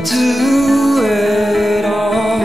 do it all.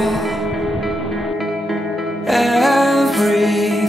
Everything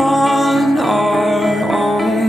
on our own.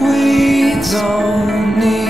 We don't need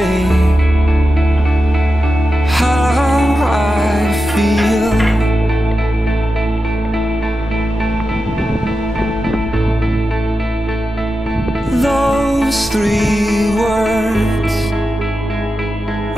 those three words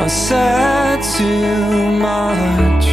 I said too much.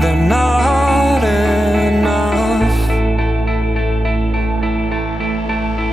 They're not enough.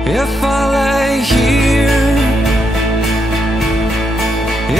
If I lay here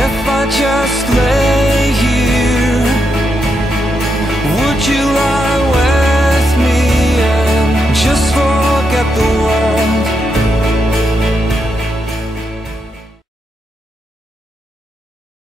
If I just lay here Would you like